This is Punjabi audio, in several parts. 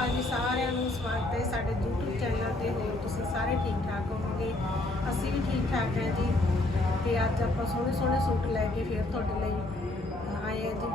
ਅਕਾਲ ਜੀ ਸਾਰਿਆਂ ਨੂੰ ਸਵਾਗਤ ਹੈ ਸਾਡੇ YouTube ਚੈਨਲ ਤੇ। ਹੋਰ ਤੁਸੀਂ ਸਾਰੇ ਠੀਕ ਠਾਕ ਹੋਵੋਗੇ? ਅਸੀਂ ਵੀ ਠੀਕ ਠਾਕ ਹਾਂ ਜੀ। ਤੇ ਅੱਜ ਆਪਾਂ ਸੋਹਣੇ ਸੋਹਣੇ ਸੂਟ ਲੈ ਕੇ ਫਿਰ ਤੁਹਾਡੇ ਲਈ ਆਏ ਹਾਂ ਜੀ।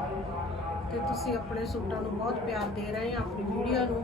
ਤੇ ਤੁਸੀਂ ਆਪਣੇ ਸੂਟਾਂ ਨੂੰ ਬਹੁਤ ਪਿਆਰ ਦੇ ਰਹੇ ਹੋ, ਆਪਣੀ ਵੀਡੀਓ ਨੂੰ।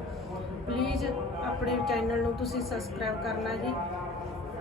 ਪਲੀਜ਼ ਆਪਣੇ ਚੈਨਲ ਨੂੰ ਤੁਸੀਂ ਸਬਸਕ੍ਰਾਈਬ ਕਰਨਾ ਜੀ।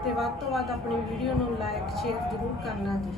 ਤੇ ਵੱਧ ਤੋਂ ਵੱਧ ਆਪਣੀ ਵੀਡੀਓ ਨੂੰ ਲਾਈਕ ਸ਼ੇਅਰ ਜ਼ਰੂਰ ਕਰਨਾ ਜੀ।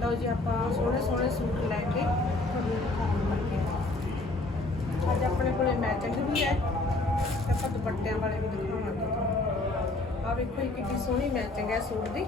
ਲਓ ਜੀ, ਆਪਾਂ ਸੋਹਣੇ ਸੋਹਣੇ ਸੂਟ ਲੈ ਕੇ ਤੁਹਾਨੂੰ ਦਿਖਾਉਣ ਲੱਗੇ ਅੱਜ ਆਪਣੇ ਕੋਲੇ ਮੈਚਿੰਗ ਵੀ ਹੈ। ਤੇ ਆਪਾਂ ਦੁਪੱਟਿਆਂ ਵਾਲੇ ਵੀ ਦਿਖਾਵਾਂਗੇ ਆ ਵੇਖੋ ਇਹ ਕਿੰਨੀ ਸੋਹਣੀ ਮੈਚਿੰਗ ਹੈ ਸੂਟ ਦੀ।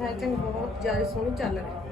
ਮੈਚਿੰਗ ਬਹੁਤ ਜ਼ਿਆਦਾ ਸੋਹਣੀ ਚੱਲ ਰਹੀ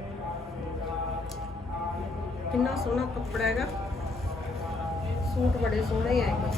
ਕਿੰਨਾ ਸੋਹਣਾ ਕੱਪੜਾ ਹੈਗਾ। ਸੂਟ ਬੜੇ ਸੋਹਣੇ ਹੈਗੇ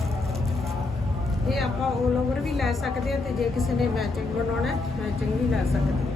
ਇਹ ਆਪਾਂ 올 ਓਵਰ ਵੀ ਲੈ ਸਕਦੇ ਹਾਂ ਤੇ ਜੇ ਕਿਸੇ ਨੇ ਮੈਚਿੰਗ ਬਣਾਉਣਾ ਮੈਚਿੰਗ ਵੀ ਲੈ ਸਕਦੇ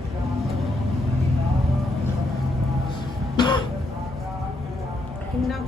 ਕਿੰਨਾ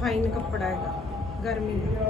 ਫਾਈਨ ਕੱਪੜਾ ਹੈਗਾ, ਗਰਮੀ ਦਾ।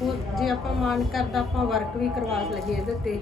ਉਹ ਜੇ ਆਪਾਂ ਮਨ ਕਰਦਾ, ਆਪਾਂ ਵਰਕ ਵੀ ਕਰਵਾ ਲਈਏ ਇਹਦੇ ਤੇ।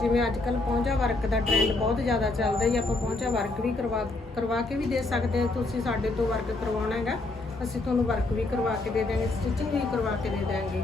ਜਿਵੇਂ ਅੱਜ ਕੱਲ ਪਹੁੰਚਾ ਵਰਕ ਦਾ ਟ੍ਰੈਂਡ ਬਹੁਤ ਜ਼ਿਆਦਾ ਚੱਲਦਾ ਜੀ ਆਪਾਂ ਪਹੁੰਚਾ ਵਰਕ ਵੀ ਕਰਵਾ ਕਰਵਾ ਕੇ ਵੀ ਦੇ ਸਕਦੇ ਹਾਂ, ਤੁਸੀਂ ਸਾਡੇ ਤੋਂ ਵਰਕ ਕਰਵਾਉਣਾ ਹੈਗਾ, ਅਸੀਂ ਤੁਹਾਨੂੰ ਵਰਕ ਵੀ ਕਰਵਾ ਕੇ ਦੇ ਦਾਂਗੇ ਸਟਿਚਿੰਗ ਵੀ ਕਰਵਾ ਕੇ ਦੇ ਦਾਂਗੇ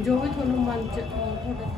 ਜੋ ਵੀ ਤੁਹਾਨੂੰ ਮਨ ਚ ਤੁਹਾਡਾ।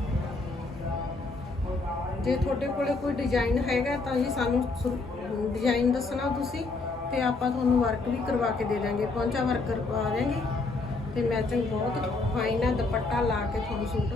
ਜੇ ਤੁਹਾਡੇ ਕੋਲੇ ਕੋਈ ਡਿਜ਼ਾਈਨ ਹੈਗਾ, ਤਾਂ ਜੀ ਸਾਨੂੰ ਡਿਜ਼ਾਈਨ ਦੱਸਣਾ ਤੁਸੀਂ। ਤੇ ਆਪਾਂ ਤੁਹਾਨੂੰ ਵਰਕ ਵੀ ਕਰਵਾ ਕੇ ਦੇ ਦਾਂਗੇ ਪਹੁੰਚਾ ਵਰਕ ਕਰਵਾ ਦਾਂਗੇ ਤੇ ਮੈਚਿੰਗ ਬਹੁਤ ਫਾਈਨ ਹੈ ਦੁਪੱਟਾ ਲਾ ਕੇ ਤੁਹਾਨੂੰ ਸੂਟ।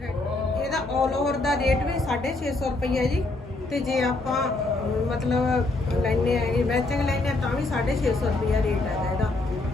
ਇਹਦਾ 올 ਓਵਰ ਦਾ ਰੇਟ ਵੀ 650 ਰੁਪਈਆ ਜੀ। ਤੇ ਜੇ ਆਪਾਂ ਅਮ, ਮਤਲਬ ਲੈਨੇ ਆਗੇ ਮੈਚਿੰਗ ਲੈਨੇ ਆ ਤਾਂ ਵੀ 650 ਰੁਪਈਆ ਰੇਟ ਹੈ ਇਹਦਾ।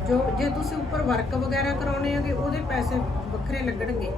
ਜੋ ਜੇ ਤੁਸੀਂ ਉੱਪਰ ਵਰਕ ਵਗੈਰਾ ਕਰਾਉਣੇ ਹੈਗੇ ਉਹਦੇ ਪੈਸੇ ਵੱਖਰੇ ਲੱਗਣਗੇ।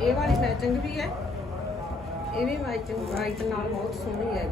ਇਹ ਵਾਲੀ ਮੈਚਿੰਗ ਵੀ ਹੈ। ਇਹ ਵੀ ਮੈਚਿੰਗ ਵਾਈਟ ਨਾਲ ਬਹੁਤ ਸੋਹਣੀ ਹੈ।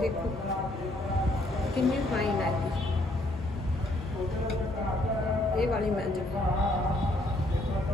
ਦੇਖੋ, ਕਿੰਨੀ ਫਾਈਨ ਹੈ। ਇਹ ਵਾਲੀ ਮੈਚਿੰਗ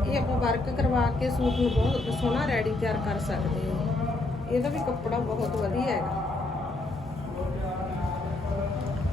ਇਹ ਆਪਾਂ ਵਰਕ ਕਰਵਾ ਕੇ ਸੂਟ ਨੂੰ ਬਹੁਤ ਸੋਹਣਾ ਰੈਡੀ ਤਿਆਰ ਕਰ ਸਕਦੇ ਹਾਂ। ਇਹਦਾ ਵੀ ਕੱਪੜਾ ਬਹੁਤ ਵਧੀਆ ਹੈਗਾ।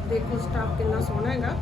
ਦੇਖੋ ਸਟਾਫ ਕਿੰਨਾ ਸੋਹਣਾ ਹੈਗਾ।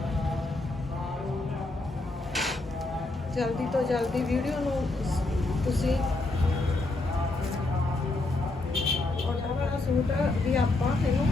ਜਲਦੀ ਤੋਂ ਜਲਦੀ ਵੀਡੀਓ ਨੂੰ ਤੁਸੀਂ ਆਰਡਰ ਵਾਲਾ ਸੂਟ ਵੀ ਆਪਾਂ ਇਹਨੂੰ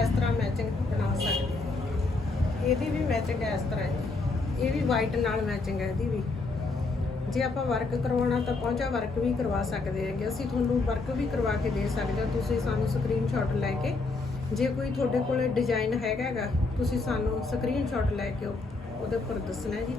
ਇਸ ਤਰ੍ਹਾਂ ਮੈਚਿੰਗ ਬਣਾ ਸਕਦੇ ਹਾਂ। ਇਹਦੀ ਵੀ ਮੈਚਿੰਗ ਇਸ ਤਰ੍ਹਾਂ ਹੈ। ਇਹ ਵੀ ਵਾਈਟ ਨਾਲ ਮੈਚਿੰਗ ਹੈ ਇਹਦੀ ਵੀ। ਜੇ ਆਪਾਂ ਵਰਕ ਕਰਵਾਉਣਾ ਤਾਂ ਪਹੁੰਚਾ ਵਰਕ ਵੀ ਕਰਵਾ ਸਕਦੇ ਹੈਗੇ। ਅਸੀਂ ਤੁਹਾਨੂੰ ਵਰਕ ਵੀ ਕਰਵਾ ਕੇ ਦੇ ਸਕਦੇ ਹਾਂ। ਤੁਸੀਂ ਸਾਨੂੰ ਸਕਰੀਨਸ਼ਾਟ ਲੈ ਕੇ, ਜੇ ਕੋਈ ਤੁਹਾਡੇ ਕੋਲੇ ਡਿਜ਼ਾਈਨ ਹੈਗਾ ਹੈਗਾ, ਤੁਸੀਂ ਸਾਨੂੰ ਸਕਰੀਨਸ਼ਾਟ ਲੈ ਕੇ ਉਹ- ਉਹਦੇ ਉੱਪਰ ਦੱਸਣਾ ਜੀ।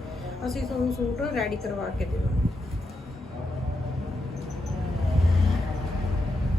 ਅਸੀਂ ਤੁਹਾਨੂੰ ਸੂਟ ਰੈਡੀ ਕਰਵਾ ਕੇ ਦੇਵਾਂਗੇ।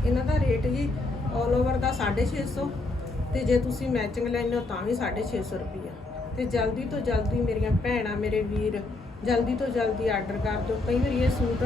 ਇਹਨਾਂ ਦਾ ਰੇਟ ਜੀ 올 ਓਵਰ ਦਾ 650 ਤੇ ਜੇ ਤੁਸੀਂ ਮੈਚਿੰਗ ਲੈਣੇ ਹੋ ਤਾਂ ਵੀ 650 ਰੁਪਈਆ। ਤੇ ਜਲਦੀ ਤੋਂ ਜਲਦੀ ਮੇਰੀਆਂ ਭੈਣਾਂ, ਮੇਰੇ ਵੀਰ, ਜਲਦੀ ਤੋਂ ਜਲਦੀ ਆਰਡਰ ਕਰ ਦਿਓ। ਕਈ ਵਾਰੀ ਇਹ ਸੂਟ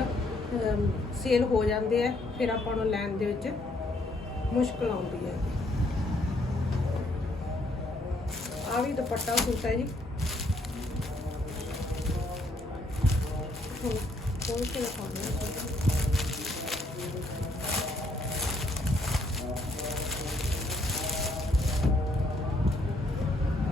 ਸੇਲ ਹੋ ਜਾਂਦੇ ਆ, ਫਿਰ ਆਪਾਂ ਨੂੰ ਲੈਣ ਦੇ ਵਿੱਚ ਮੁਸ਼ਕਲ ਆਉਂਦੀ ਹੈ ਆ ਵੀ ਦੁਪੱਟਾ ਸੂਟ ਹੈ ਜੀ। ਹੁਣ ਕੋਈ ਤੇ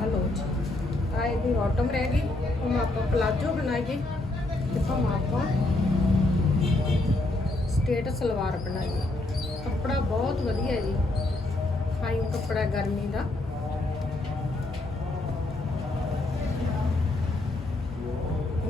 ਹਲੋ ਜੀ। ਆ ਇਹਦੀ ਆਟਮ ਰਹਿ ਗਈ। ਹੁਣ ਆਪਾਂ ਪਲਾਜੋ ਬਣਾਈਏ। ਤੇ ਭਾਵੇਂ ਆਪਾਂ ਸਟੇਟ ਸਲਵਾਰ ਬਣਾਈਏ ਕੱਪੜਾ ਬਹੁਤ ਵਧੀਆ ਜੀ। ਫਾਈਨ ਕੱਪੜਾ ਗਰਮੀ ਦਾ।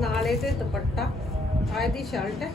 ਨਾਲੇ ਇਹਦੇ ਦੁਪੱਟਾ। ਆ ਇਹਦੀ ਸ਼ਰਟ ਹੈ।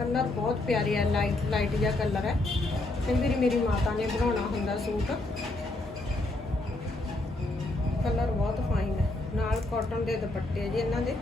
ਕਲਰ ਬਹੁਤ ਪਿਆਰੇ ਹੈ, ਲਾਈਟ ਲਾਈਟ ਜਿਹਾ ਕਲਰ ਹੈ। ਕਈ ਮੇਰੀ ਮਾਤਾ ਨੇ ਬਣਾਉਣਾ ਹੁੰਦਾ ਸੂਟ। ਕਲਰ ਬਹੁਤ ਫਾਈਨ ਹੈ। ਨਾਲ ਕਾਟਨ ਦੇ ਦੁਪੱਟੇ ਜੀ ਇਹਨਾਂ ਦੇ।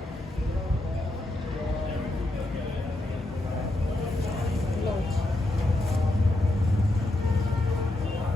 ਲਓ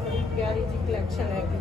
ਬੜੀ ਪਿਆਰੀ ਜੀ ਕਲੈਕਸ਼ਨ ਹੈਗੀ।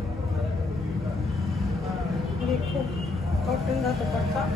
ਦੇਖੋ ਕਾਟਨ ਦਾ ਦੁਪੱਟਾ।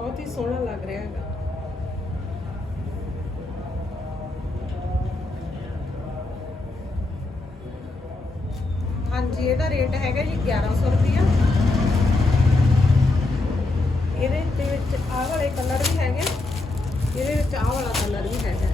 ਬਹੁਤ ਹੀ ਸੋਹਣਾ ਲੱਗ ਰਿਹਾ ਹੈਗਾ। ਹਾਂਜੀ, ਇਹਦਾ ਰੇਟ ਹੈਗਾ ਜੀ 1100 ਰੁਪਇਆ ਇਹਦੇ ਦੇ ਵਿੱਚ ਆਹ ਵਾਲੇ ਕਲਰ ਵੀ ਹੈਗੇ। ਇਹਦੇ ਵਿੱਚ ਆਹ ਵਾਲਾ ਕਲਰ ਵੀ ਹੈਗਾ।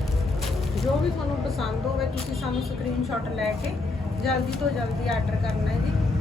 ਜੋ ਵੀ ਤੁਹਾਨੂੰ ਪਸੰਦ ਹੋਵੇ, ਤੁਸੀਂ ਸਾਨੂੰ ਸਕਰੀਨਸ਼ਾਟ ਲੈ ਕੇ ਜਲਦੀ ਤੋਂ ਜਲਦੀ ਆਰਡਰ ਕਰਨਾ ਹੈ ਜੀ।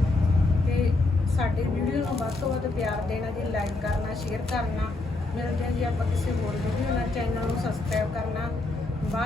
ਸਾਡੀ ਵੀਡੀਓ ਨੂੰ ਵੱਧ ਤੋਂ ਵੱਧ ਪਿਆਰ ਦੇਣਾ ਜੀ ਲਾਈਕ ਕਰਨਾ ਸ਼ੇਅਰ ਕਰਨਾ। ਮਿਲਦੇ ਹਾਂ ਜੀ ਆਪਾਂ ਕਿਸੇ ਹੋਰ ਵੀਡੀਓ ਨਾਲ। ਚੈਨਲ ਨੂੰ ਸਬਸਕ੍ਰਾਈਬ ਕਰਨਾ।